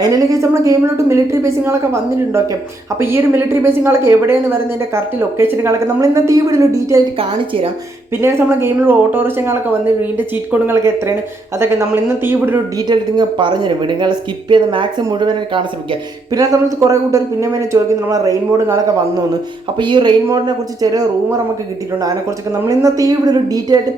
അതിനിടയ്ക്ക് നമ്മുടെ ഗെയിമിലോട്ട് മിലിറ്ററി ബേസിങ്ങളൊക്കെ വന്നിട്ടുണ്ട് ഓക്കെ അപ്പോൾ ഈ ഒരു മിലിറ്ററി ബേസിങ്ങളൊക്കെ എവിടെയാണ് വരുന്നതിന്റെ കറക്റ്റ് ലൊക്കേഷനുകളൊക്കെ നമ്മൾ ഇന്നത്തെ ഈ വീഡിയോയിൽ ഡീറ്റെയിൽ ആയിട്ട് കാണിച്ചു തരാം. പിന്നെ നമ്മുടെ ഗെയിമിൽ ഓട്ടോറിക്ഷകളൊക്കെ വന്ന് വീടിന്റെ ചീറ്റ് കോഡുകളൊക്കെ എത്രയാണ്? അതൊക്കെ നമ്മൾ ഇന്നത്തെ ഈ വീഡിയോ ഡീറ്റെയിൽ ആയിട്ട് നിങ്ങൾ പറഞ്ഞുതരും. വീടുകൾ സ്കിപ്പ് ചെയ്ത് മാക്സിമം മുഴുവൻ കാണാൻ ശ്രമിക്കുക. പിന്നെ നമ്മൾ കുറേ കൂട്ടർ പിന്നെ പിന്നെ ചോദിക്കുന്നത് നമ്മളെ റെയിൻ മോഡുകളൊക്കെ വന്നു വന്നു അപ്പോൾ ഈ റെയിൻ മോഡിനെ കുറിച്ച് ചെറിയ റൂമർ നമുക്ക് കിട്ടിയിട്ടുണ്ട്. അതിനെക്കുറിച്ചൊക്കെ നമ്മൾ ഇന്നത്തെ ഈ വീഡിയോയിൽ ഡീറ്റെയിൽ ആയിട്ട്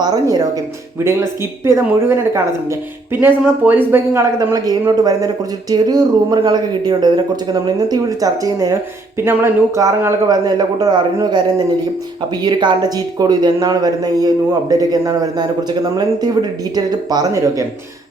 പറഞ്ഞു തരാം ഓക്കെ വീഡിയോകൾ സ്കിപ്പ് ചെയ്ത് മുഴുവനായിട്ട് കാണാൻ ശ്രമിക്കുക. പിന്നെ നമ്മൾ പോലീസ് ബൈക്കുകളൊക്കെ നമ്മളെ ഗെയിമിലോട്ട് വരുന്നതിനെ കുറിച്ച് ചെറിയ റൂമറുകളൊക്കെ കിട്ടിയിട്ടുണ്ട്. ഇതിനെക്കുറിച്ചൊക്കെ നമ്മൾ ഇന്നത്തെ വീഡിയോ ചർച്ച ചെയ്യുന്നതിന് പിന്നെ നമ്മളെ ന്യൂ കാറുകളൊക്കെ വരുന്ന എല്ലാ കൂട്ടരും അറിയുന്ന കാര്യം തന്നെ ഇരിക്കും അപ്പോൾ ഈ ഒരു കാറിന്റെ ചീറ്റ് കോഡ് ഇത് എന്നാണ് വരുന്നത് ഈ ന്യൂ അപ്ഡേറ്റ് ഒക്കെ എന്നാണ് വരുന്നത്? അതിനെക്കുറിച്ചൊക്കെ നമ്മൾ ഇന്നത്തെ വീഡിയോ ഡീറ്റെയിൽ ആയിട്ട് പറഞ്ഞുതരും ഓക്കെ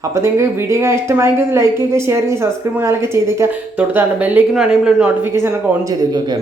അപ്പോൾ നിങ്ങൾക്ക് വീഡിയോ ഇഷ്ടമായെങ്കിൽ ലൈക്ക് ചെയ്യുക ഷെയർ ചെയ്യുക സബ്സ്ക്രൈബ് കാലൊക്കെ ചെയ്തേക്കുക. തൊടുത്താണ് ബെല്ലേക്കിനും ആണെങ്കിൽ ഒരു നോട്ടിഫിക്കേഷൻ ഒക്കെ ഓൺ ചെയ്ത് വെക്കുക ഓക്കെ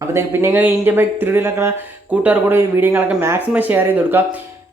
അപ്പോൾ പിന്നെ ഇന്ത്യ ബൈക്ക് ത്രീഡിലൊക്കെ കൂട്ടുകാർ കൂടെ വീഡിയോകളൊക്കെ മാക്സിമം ഷെയർ ചെയ്ത് കൊടുക്കുക.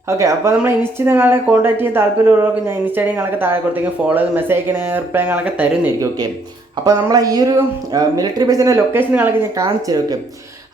ഓക്കെ അപ്പോൾ നമ്മൾ ഇൻസ്റ്റങ്ങളെ കോൺടാക്ട് ചെയ്യാൻ താല്പര്യമുള്ളവർക്ക് ഞാൻ ഇൻസ്റ്റാഗ്രാമൊക്കെ താഴെ കൊടുത്തേക്ക് ഫോളോ ചെയ്ത് മെസ്സേജ് അയക്കണ റിപ്ലൈകളൊക്കെ തരുന്നതായിരിക്കും ഓക്കെ അപ്പോൾ നമ്മൾ ഈ ഒരു മിലിറ്ററി ബേസിന്റെ ലൊക്കേഷനുകളൊക്കെ ഞാൻ കാണിച്ചു തരും ഓക്കെ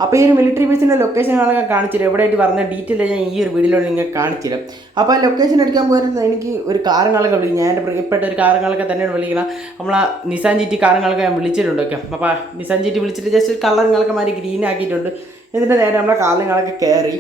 അപ്പോൾ ഈ ഒരു മിലിറ്ററി ബേസിന്റെ ലൊക്കേഷനുകളൊക്കെ കാണിച്ചു തരും. എവിടെയായിട്ട് പറഞ്ഞ ഡീറ്റെയിൽ ഞാൻ ഈ ഒരു വീഡിയോയിൽ കാണിച്ചു തരും. അപ്പോൾ ആ ലൊക്കേഷൻ എടുക്കാൻ പോയിരുന്നത് എനിക്ക് ഒരു കാറുകളൊക്കെ വിളിക്കും ഞാൻ എന്റെ പ്രിയപ്പെട്ട ഒരു കാറുകളൊക്കെ തന്നെയാണ് വിളിക്കണം. നമ്മളെ നിസാൻ ജിറ്റി കാറുകളൊക്കെ ഞാൻ വിളിച്ചിട്ടുണ്ട് ഒക്കെ അപ്പോൾ നിസാൻ ജിറ്റി വിളിച്ചിട്ട് ജസ്റ്റ് കളറുകളൊക്കെ മാറി ഗ്രീൻ ആക്കിയിട്ടുണ്ട്. എന്നിട്ട് നേരെ നമ്മളെ കാറുകളൊക്കെ കയറി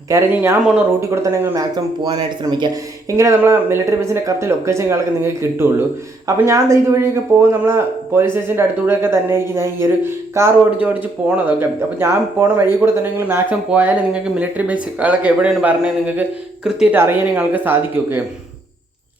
കാരണം ഞാൻ പോകുന്ന റൂട്ടിൽ കൂടെ തന്നെ നിങ്ങൾ മാക്സിമം പോകാനായിട്ട് ശ്രമിക്കുക. ഇങ്ങനെ നമ്മൾ മിലിറ്ററി ബസ്സിന്റെ ലൊക്കേഷൻ ലൊക്കേഷനുകളൊക്കെ നിങ്ങൾക്ക് കിട്ടുള്ളൂ. അപ്പോൾ ഞാൻ ഇതുവഴിയൊക്കെ പോകും. നമ്മൾ പോലീസ് സ്റ്റേഷന്റെ അടുത്തൂടെയൊക്കെ തന്നെ ആയിരിക്കും ഞാൻ ഈ ഒരു കാർ ഓടിച്ച് ഓടിച്ച് പോണതൊക്കെ. അപ്പോൾ ഞാൻ പോണ വഴി കൂടെ തന്നെ നിങ്ങൾ മാക്സിമം പോയാലും നിങ്ങൾക്ക് മിലിറ്ററി ബേസുകളൊക്കെ എവിടെയാണ് പറഞ്ഞത് നിങ്ങൾക്ക് കൃത്യമായിട്ട് അറിയാൻ നിങ്ങൾക്ക് സാധിക്കുമൊക്കെ അപ്പം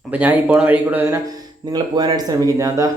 അപ്പോൾ ഞാൻ ഈ പോണ വഴി കൂടെ തന്നെ നിങ്ങൾ പോകാനായിട്ട് ശ്രമിക്കും. ഞാൻ എന്താ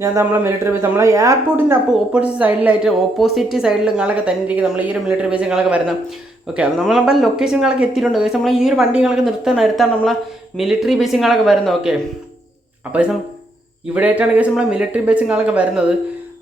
ഞാൻ നമ്മളെ മിലിറ്ററി ബേസ് നമ്മളെ എയർപോർട്ടിന്റെ അപ്പോൾ ഓപ്പോസിറ്റ് സൈഡിലായിട്ട് ഓപ്പോസിറ്റ് സൈഡിൽ നിങ്ങളൊക്കെ തന്നെ ഇരിക്കും നമ്മൾ ഈ ഒരു മിലിറ്ററി ബേസ് നിങ്ങളൊക്കെ വരുന്നത്. ഓക്കെ നമ്മളപ്പോൾ ലൊക്കേഷനുകളൊക്കെ എത്തിയിട്ടുണ്ട്. നമ്മൾ ഈ ഒരു വണ്ടികളൊക്കെ നിർത്താൻ അടുത്താണ് നമ്മളെ മിലിറ്ററി ബേസുകളൊക്കെ വരുന്നത്. ഓക്കെ അപ്പോൾ ദിവസം ഇവിടെ ആയിട്ടാണ് കേസ് നമ്മളെ മിലിറ്ററി ബേസുകളൊക്കെ വരുന്നത്.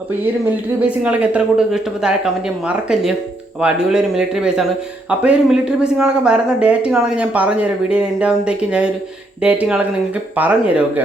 അപ്പോൾ ഈ ഒരു മിലിറ്ററി ബേസുകളൊക്കെ എത്ര കൂട്ടർക്ക് ഇഷ്ടപ്പെട്ട താഴെ കമന്റ് ചെയ്യാൻ മറക്കല്ലേ? അപ്പോൾ അടിപൊളി ഒരു മിലിറ്ററി ബേസാണ് അപ്പോൾ ഈ ഒരു മിലിറ്ററി ബേസുകളൊക്കെ വരുന്ന ഡേറ്റുകളൊക്കെ ഞാൻ പറഞ്ഞുതരാം. വീഡിയോ എന്റെ ആകുമ്പോഴത്തേക്ക് ഞാൻ ഒരു ഡേറ്റുകളൊക്കെ നിങ്ങൾക്ക് പറഞ്ഞുതരാം. ഓക്കെ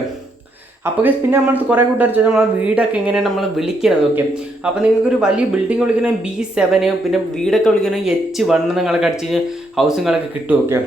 അപ്പോൾ പിന്നെ നമ്മൾ കുറേ കൂട്ടർ ചോദിച്ചാൽ നമ്മളെ വീടൊക്കെ എങ്ങനെയാണ് നമ്മൾ വിളിക്കുന്നത് ഓക്കെ. അപ്പോൾ നിങ്ങൾക്കൊരു വലിയ ബിൽഡിംഗ് വിളിക്കണമെങ്കിൽ ബി സെവന് പിന്നെ വീടൊക്കെ വിളിക്കണമെങ്കിൽ എച്ച് വൺ എന്നൊക്കെ അടിച്ച് ഹൗസുകളൊക്കെ കിട്ടും ഓക്കെ.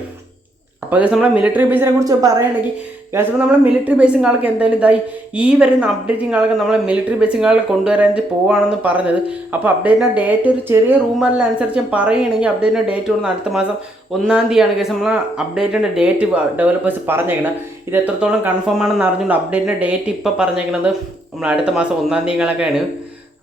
അപ്പോൾ guys, നമ്മളെ മിലിറ്ററി ബേസിനെ കുറിച്ച് പറയുകയാണെങ്കിൽ ഗസ് അപ്പോൾ നമ്മളെ മിലിറ്ററി ബേസുകളൊക്കെ എന്തായാലും ഇതായി. ഈ വരുന്ന അപ്ഡേറ്റിങ്ങളൊക്കെ നമ്മളെ മിലിറ്ററി ബേസുകളെ കൊണ്ടുവരാനായിട്ട് പോവാണെന്ന് പറഞ്ഞത്. അപ്പോൾ അപ്ഡേറ്റിന്റെ ഡേറ്റ് ഒരു ചെറിയ റൂമറിൽ അനുസരിച്ച് ഞാൻ പറയുകയാണെങ്കിൽ അപ്ഡേറ്റിന്റെ ഡേറ്റ് കൊടുക്കുന്ന അടുത്ത മാസം ഒന്നാം തീയതിയാണ് ഗസ് നമ്മളെ അപ്ഡേറ്റിന്റെ ഡേറ്റ് ഡെവലപ്പേഴ്സ് പറഞ്ഞേക്കണം ഇത് എത്രത്തോളം കൺഫേം ആണെന്ന് അറിഞ്ഞുകൊണ്ട് അപ്ഡേറ്റിന്റെ ഡേറ്റ് ഇപ്പോൾ പറഞ്ഞേക്കുന്നത് നമ്മൾ അടുത്ത മാസം ഒന്നാം തീയതികളൊക്കെയാണ്.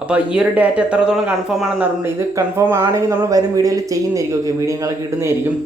അപ്പോൾ ഈ ഒരു ഡേറ്റ് എത്രത്തോളം കൺഫേം ആണെന്ന് അറിഞ്ഞുകൊണ്ട് ഇത് കൺഫേം ആണെങ്കിൽ നമ്മൾ വരും വീഡിയോയിൽ ചെയ്യുന്നതായിരിക്കും ഓക്കെ വീഡിയോകളൊക്കെ ഇടുന്നതായിരിക്കും.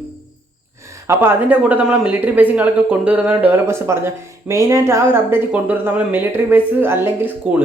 അപ്പോൾ അതിന്റെ കൂടെ നമ്മൾ മിലിറ്ററി ബേസിങ്ങളൊക്കെ കൊണ്ടുവരുന്ന ഡെവലപ്പേഴ്സ് പറഞ്ഞ മെയിനായിട്ട് ആ ഒരു അപ്ഡേറ്റ് കൊണ്ടുവരുന്ന നമ്മൾ മിലിറ്ററി ബേസ് അല്ലെങ്കിൽ സ്കൂൾ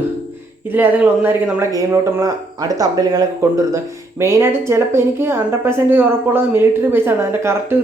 ഇതിലേതെങ്കിലും ഒന്നായിരിക്കും നമ്മളെ ഗെയിമിലോട്ട് നമ്മളെ അടുത്ത അപ്ഡേറ്റുകളൊക്കെ കൊണ്ടുവരുന്നത്. മെയിനായിട്ട് ചിലപ്പോൾ എനിക്ക് ഹൺഡ്രഡ് പെർസെന്റ് ഉറപ്പുള്ളത് മിലിറ്ററി ബേസാണ് അതിന്റെ കറക്റ്റ്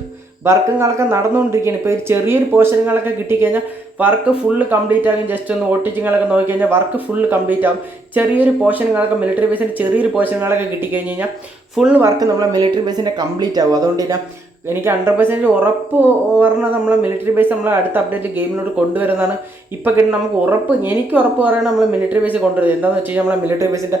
വർക്കുകളൊക്കെ നടന്നുകൊണ്ടിരിക്കുകയാണ്. ഇപ്പോൾ ഒരു ചെറിയൊരു പോർഷനുകളൊക്കെ കിട്ടിക്കഴിഞ്ഞാൽ വർക്ക് ഫുള്ള് കംപ്ലീറ്റ് ആകും. ജസ്റ്റ് ഒന്ന് ഓട്ടിച്ചിങ്ങളൊക്കെ നോക്കിക്കഴിഞ്ഞാൽ വർക്ക് ഫുള്ള് കംപ്ലീറ്റ് ആകും ചെറിയൊരു പോർഷനുകളൊക്കെ മിലിറ്ററി ബേസിന്റെ ചെറിയൊരു പോർഷനുകളൊക്കെ കിട്ടിക്കഴിഞ്ഞ് കഴിഞ്ഞാൽ ഫുൾ വർക്ക് നമ്മളെ മിലിറ്ററി ബേസിന്റെ കംപ്ലീറ്റ് ആകും അതുകൊണ്ട് തന്നെ എനിക്ക് ഹൺഡ്രഡ് പെർസെന്റ് ഉറപ്പ് പറഞ്ഞാൽ നമ്മളെ മിലിറ്ററി ബേസ് നമ്മളെ അടുത്ത അപ്ഡേറ്റ് ഗെയിമിലോട്ട് കൊണ്ടുവരുന്നതാണ്. ഇപ്പോൾ കിട്ടുന്ന നമുക്ക് ഉറപ്പ് എനിക്ക് ഉറപ്പ് പറയണം നമ്മൾ മിലിറ്ററി ബേസ് കൊണ്ടുവരുന്നത്. എന്താണെന്ന് വെച്ച് കഴിഞ്ഞാൽ നമ്മളെ മിലിറ്ററി ബേസിന്റെ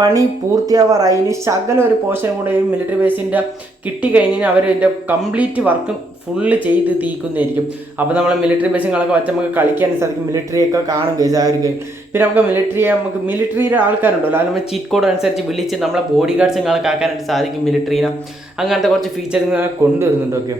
പണി പൂർത്തിയാവാറായി. ഇനി ശകല ഒരു പോർഷൻ കൂടെ മിലിറ്ററി ബേസിന്റെ കിട്ടിക്കഴിഞ്ഞാൽ അവർ ഇതിന്റെ കംപ്ലീറ്റ് വർക്കും ഫുള്ള് ചെയ്ത് തീക്കുന്നതായിരിക്കും. അപ്പോൾ നമ്മളെ മിലിറ്ററി ബേസുകളൊക്കെ വെച്ച് നമുക്ക് കളിക്കാൻ സാധിക്കും. മിലിറ്ററിയൊക്കെ കാണും കേസ് ആ ഒരു ഗെയിം പിന്നെ നമുക്ക് മിലിറ്ററി നമുക്ക് മിലിറ്ററിയിലെ ആൾക്കാരുണ്ടല്ലോ. അത് നമ്മൾ ചീറ്റ് കോഡ് അനുസരിച്ച് വിളിച്ച് നമ്മളെ ബോഡി ഗാർഡ്സും കളക്കാക്കാനായിട്ട് സാധിക്കും മിലിറ്ററിനെ അങ്ങനത്തെ കുറച്ച് ഫീച്ചേഴ്സ് കൊണ്ടുവരുന്നുണ്ട് ഓക്കെ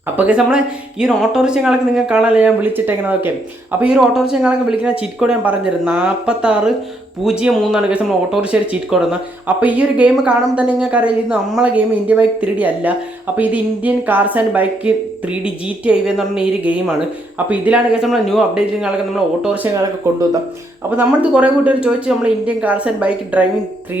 അപ്പോൾ ഗസ് നമ്മളെ ഈ ഒരു ഓട്ടോറിക്ഷകളൊക്കെ നിങ്ങൾക്ക് കാണാൻ ഞാൻ വിളിച്ചിട്ടേക്കണതൊക്കെ. അപ്പോൾ ഈ ഒരു ഓട്ടോറിക്ഷകളൊക്കെ വിളിക്കുന്ന ചീറ്റ് കോഡ് ഞാൻ പറഞ്ഞുതരും. നാൽപ്പത്താറ് പൂജ്യം മൂന്നാണ് കേസ് നമ്മൾ ഓട്ടോറിക്ഷയുടെ ചീറ്റ് കോഡ് എന്ന്. അപ്പോൾ ഈ ഒരു ഗെയിം കാണുമ്പോൾ തന്നെ നിങ്ങൾക്ക് അറിയില്ല ഇത് നമ്മളെ game India bike three D അല്ല. അപ്പോൾ ഇത് Indian cars and bike three D G T I V എന്ന് പറഞ്ഞ ഈ ഒരു ഗെയിമാണ് അപ്പോൾ ഇതിലാണ് കേസ് നമ്മളെ ന്യൂ അപ്ഡേറ്റുകളൊക്കെ നമ്മൾ ഓട്ടോറിക്ഷകളൊക്കെ കൊണ്ടുവത്താം അപ്പോൾ നമ്മൾക്ക് കുറേ കൂട്ടുകാർ ചോദിച്ചു നമ്മൾ Indian cars and bike driving three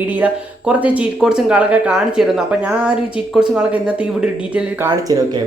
ഡിയിലെ കുറച്ച് ചീറ്റ് കോഡ്സും കാളൊക്കെ കാണിച്ചു തരുന്നു അപ്പോൾ ഞാൻ ആ ഒരു ചീറ്റ് കോഡ്സും കാളൊക്കെ ഇന്നത്തെ ഈ വീട് ഡീറ്റെയിൽ കാണിച്ചു തരും ഓക്കെ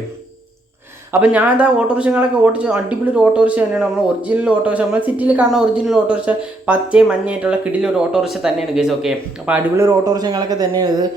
അപ്പം ഞാൻ എന്താ ഓട്ടോറിക്ഷകളൊക്കെ ഓടിച്ച് അടിപൊളി ഒരു ഓട്ടോറിക്ഷ തന്നെയാണ്. നമ്മൾ ഒറിജിനൽ ഓട്ടോറിക്ഷ. നമ്മൾ സിറ്റിയിൽ കാണുന്ന ഒറിജിനൽ ഓട്ടോറിക്ഷ പച്ചയും മഞ്ഞയായിട്ടുള്ള കിടിലൊരു ഓട്ടോറിക്ഷ തന്നെയാണ് കേസ് ഓക്കെ അപ്പോൾ അടിപൊളി ഒരു ഓട്ടോറിക്ഷകളൊക്കെ തന്നെയാണ് ഇത്.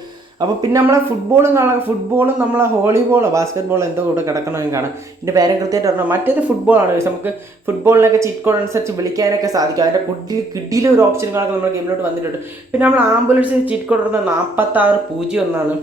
അപ്പോൾ പിന്നെ നമ്മളെ ഫുട്ബോളും കാണാം ഫുട്ബോളും നമ്മളെ വോളിബോളോ ബാസ്കറ്റ്ബോളോ എന്തോ കൂടെ കിടക്കണമെങ്കിൽ കാണാം. എന്റെ പേരെ കൃത്യമായിട്ട് പറഞ്ഞാൽ മറ്റേത് ഫുട്ബോളാണ് നമുക്ക് ഫുട്ബോളിനൊക്കെ ചീറ്റ് കോഡ് അനുസരിച്ച് വിളിക്കാനൊക്കെ സാധിക്കും. അതിന്റെ കുട്ടി കിട്ടിയിലൊരു ഓപ്ഷനുകളൊക്കെ നമ്മുടെ ഗെയിമിലോട്ട് വന്നിട്ടുണ്ട്. പിന്നെ നമ്മൾ ആംബുലൻസ് ചീറ്റ് കോഡ് പറഞ്ഞാൽ നാൽപ്പത്താറ് പൂജ്യം ഒന്നാണ്.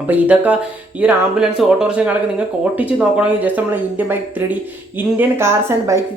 അപ്പോൾ ഇതൊക്കെ ഈ ഒരു ആംബുലൻസ് ഓട്ടോറിക്ഷകളൊക്കെ നിങ്ങൾക്ക് ഓട്ടിച്ച് നോക്കണമെങ്കിൽ ജസ്റ്റ് നമ്മൾ Indian bike three D Indian cars and bike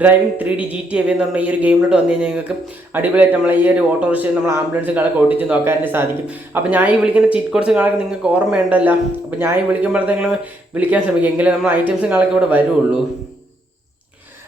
driving three D G T A V എന്ന് പറഞ്ഞ ഈ ഒരു ഗെയിമിലോട്ട് വന്നു കഴിഞ്ഞാൽ നിങ്ങൾക്ക് അടിപൊളിയായിട്ട് നമ്മൾ ഈ ഒരു ഓട്ടോറിക്ഷ നമ്മൾ ആംബുലൻസുകളൊക്കെ ഓടിച്ച് നോക്കാനായിട്ട് സാധിക്കും. അപ്പോൾ ഞാൻ ഈ വിളിക്കുന്ന ചിറ്റ് കോഡ്സുകളൊക്കെ നിങ്ങൾക്ക് ഓർമ്മ വേണ്ടല്ല അപ്പോൾ ഞാൻ ഈ വിളിക്കുമ്പോഴത്തേക്കും വിളിക്കാൻ ശ്രമിക്കും. എങ്കിലും നമ്മൾ ഐറ്റംസ് ഐറ്റംസുകളൊക്കെ ഇവിടെ വരുള്ളൂ.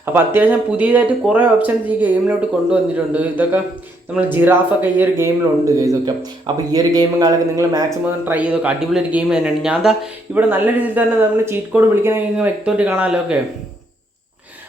അപ്പോൾ അത്യാവശ്യം പുതിയതായിട്ട് കുറേ ഓപ്ഷൻസ് ഈ ഗെയിമിലോട്ട് കൊണ്ടുവന്നിട്ടുണ്ട്. ഇതൊക്കെ നമ്മൾ ജിറാഫൊക്കെ ഈ ഒരു ഗെയിമിലുണ്ട് ഇതൊക്കെ അപ്പോൾ ഈ ഒരു ഗെയിമും കാലൊക്കെ നിങ്ങൾ മാക്സിമം ട്രൈ ചെയ്ത് നോക്കുക അടിപൊളി ഒരു ഗെയിം തന്നെയാണ്. ഞാൻ ദാ ഇവിടെ നല്ല രീതിയിൽ തന്നെ നമ്മൾ ചീറ്റ് കോഡ് നിങ്ങൾ വ്യക്തമായിട്ട് കാണാമല്ലോ ഓക്കെ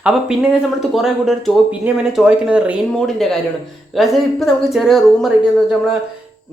അപ്പോൾ പിന്നെ നമ്മളടുത്ത് കുറേ കൂട്ടുകാർ ചോ പിന്നെ എന്നെ ചോദിക്കുന്നത് റെയിൻ മോഡിന്റെ കാര്യമാണ്. അതായത് ഇപ്പോൾ നമുക്ക് ചെറിയ റൂമർ ഇടിയെന്ന് വെച്ചാൽ നമ്മൾ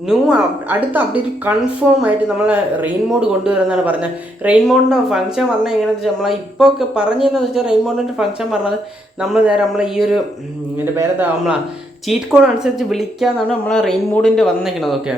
ന്യൂ അടുത്ത അപ്ഡേറ്റ് കൺഫേം ആയിട്ട് നമ്മൾ റെയിൻ മോഡ് കൊണ്ടുവരുമെന്നാണ് പറഞ്ഞത്. റെയിൻ മോഡിന്റെ ഫംഗ്ഷൻ പറഞ്ഞാൽ എങ്ങനെയാണെന്ന് വെച്ചാൽ നമ്മൾ ഇപ്പോൾ ഒക്കെ പറഞ്ഞതെന്ന് വെച്ചാൽ റെയിൻ മോഡിന്റെ ഫംഗ്ഷൻ പറഞ്ഞത് നമ്മൾ നേരെ നമ്മൾ ഈ ഒരു എന്റെ പേരെന്താ? നമ്മളെ ചീറ്റ് കോഡ് അനുസരിച്ച് വിളിക്കാന്നാണ് നമ്മളെ റെയിൻ മോഡിന്റെ വന്നേക്കണതൊക്കെ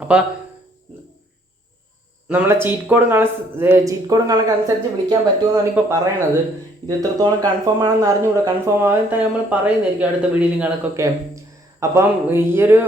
അപ്പോൾ നമ്മളെ ചീറ്റ് കോഡും കാണാൻ ചീറ്റ് കോഡും കണക്ക് അനുസരിച്ച് വിളിക്കാൻ പറ്റുമെന്നാണ് ഇപ്പോൾ പറയണത്. ഇത് എത്രത്തോളം കൺഫേം ആണെന്ന് അറിഞ്ഞുകൂടെ കൺഫേം ആവാൻ തന്നെ നമ്മൾ പറയുന്നതായിരിക്കും അടുത്ത വീഡിയോയിലും കണക്കൊക്കെ. അപ്പം ഈയൊരു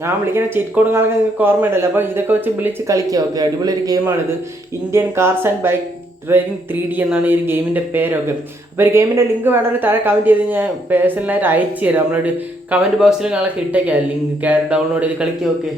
ഞാൻ വിളിക്കുന്ന ചീറ്റ് കോഡും കണക്ക് നിങ്ങൾക്ക് ഓർമ്മയുണ്ടല്ലോ. അപ്പോൾ ഇതൊക്കെ വെച്ച് വിളിച്ച് കളിക്കുക. ഓക്കെ? അടിപൊളി ഒരു ഗെയിമാണിത് Indian cars and bike driving three D എന്നാണ് ഈ ഒരു ഗെയിമിന്റെ പേരൊക്കെ. അപ്പോൾ ഒരു ഗെയിമിന്റെ ലിങ്ക് വേണമെങ്കിൽ താഴെ കമന്റ് ചെയ്ത് ഞാൻ പേഴ്സണലായിട്ട് അയച്ചു തരാം. നമ്മളൊരു കമന്റ് ബോക്സിൽ കണക്ക് ഇട്ടേക്കാം ലിങ്ക് ഡൗൺലോഡ് ചെയ്ത് കളിക്കുക ഓക്കെ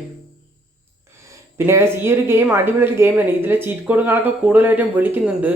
പിന്നെ ഈ ഒരു ഗെയിം അടിപൊളി ഒരു ഗെയിം തന്നെ. ഇതിലെ ചീറ്റ് കോഡുകളൊക്കെ കൂടുതലായിട്ടും വിളിക്കുന്നുണ്ട്.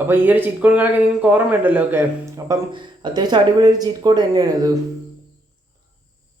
അപ്പോൾ ഈ ഒരു ചീറ്റ് കോഡുകളൊക്കെ നിങ്ങൾക്ക് ഓർമ്മയുണ്ടല്ലോ ഓക്കെ അപ്പം അത്യാവശ്യം അടിപൊളി ഒരു ചീറ്റ് കോഡ് തന്നെയാണ് ഇത്.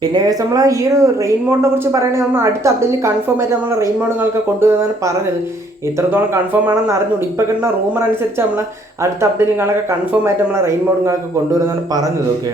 പിന്നെ നമ്മൾ ഈ ഒരു റെയിൻ മോഡിനെ കുറിച്ച് പറയുകയാണെങ്കിൽ നമ്മൾ അടുത്ത അപ്ഡേറ്റിൽ കൺഫേം ആയിട്ട് നമ്മൾ റെയിൻ മോഡുകളൊക്കെ കൊണ്ടുവരുന്നതാണ് പറഞ്ഞത്. എത്രത്തോളം കൺഫേം ആണെന്ന് അറിഞ്ഞുകൊണ്ട് ഇപ്പോൾ കിട്ടുന്ന റൂമർ അനുസരിച്ച് നമ്മൾ അടുത്ത അപ്ഡേറ്റിങ്ങളൊക്കെ കൺഫേം ആയിട്ട് നമ്മളെ റെയിൻ മോഡുകളൊക്കെ കൊണ്ടുവരുന്നതാണ് പറഞ്ഞത് ഓക്കെ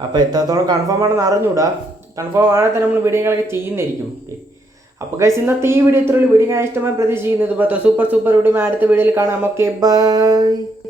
അപ്പോൾ എത്രത്തോളം കൺഫേം ആണെന്ന് അറിഞ്ഞൂടാ കൺഫേം ആണെങ്കിൽ തന്നെ നമ്മൾ വീഡിയോകളൊക്കെ ചെയ്യുന്നതായിരിക്കും ഓക്കെ അപ്പോൾ കഴിച്ച് ഇന്നത്തെ ഈ വീഡിയോ ഇത്രയുള്ള വീഡിയോ ഇഷ്ടമായി പ്രതീക്ഷിക്കുന്നത് സൂപ്പർ സൂപ്പർ വീഡിയോ അടുത്ത വീഡിയോയിൽ കാണാം ഓക്കെ ബൈ